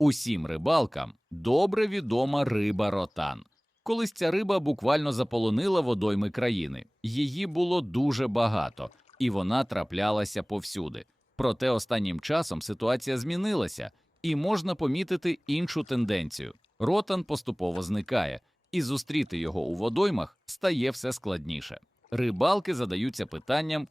Усім рибалкам добре відома риба ротан. Колись ця риба буквально заполонила водойми країни. Її було дуже багато, і вона траплялася повсюди. Проте останнім часом ситуація змінилася, і можна помітити іншу тенденцію: ротан поступово зникає, і зустріти його у водоймах стає все складніше. Рибалки задаються питанням,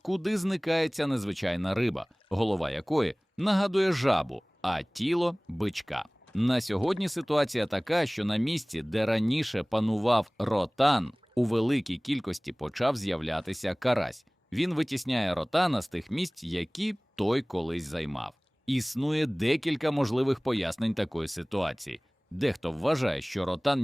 куди зникає ця незвичайна риба, голова якої нагадує жабу, а тіло бичка. На сьогодні ситуація така, що на місці, де раніше панував ротан, у великій кількості почав з'являтися карась. Він витісняє ротана з тих місць, які той колись займав. Існує декілька можливих пояснень такої ситуації. Дехто вважає, що ротан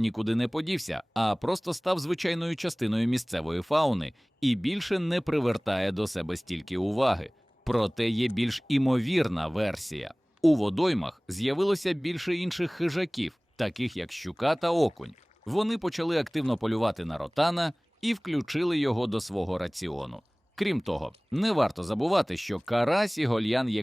нікуди не подівся, а просто став звичайною частиною місцевої фауни і більше не привертає до себе стільки уваги. Проте є більш імовірна версія. У водоймах з'явилося більше інших хижаків, таких як щука та окунь. Вони почали активно полювати на ротана і включили його до свого раціону. Крім того, не варто забувати, що карась і гольян є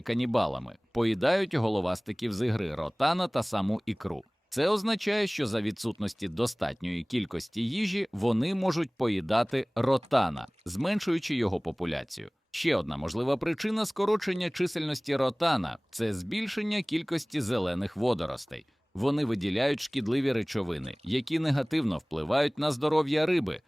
канібалами, поїдають головастиків з ігри ротана та саму ікру. Це означає, що за відсутності достатньої кількості їжі вони можуть поїдати ротана, зменшуючи його популяцію. Ще одна можлива причина скорочення чисельності ротана це збільшення кількості зелених водоростей. Вони виділяють шкідливі речовини, які негативно впливають на здоров'я риби,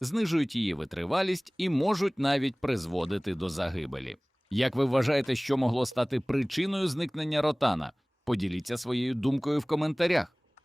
знижують її витривалість і можуть навіть призводити до загибелі. Як ви вважаєте, що могло стати причиною зникнення ротана? Поділіться своєю думкою в коментарях.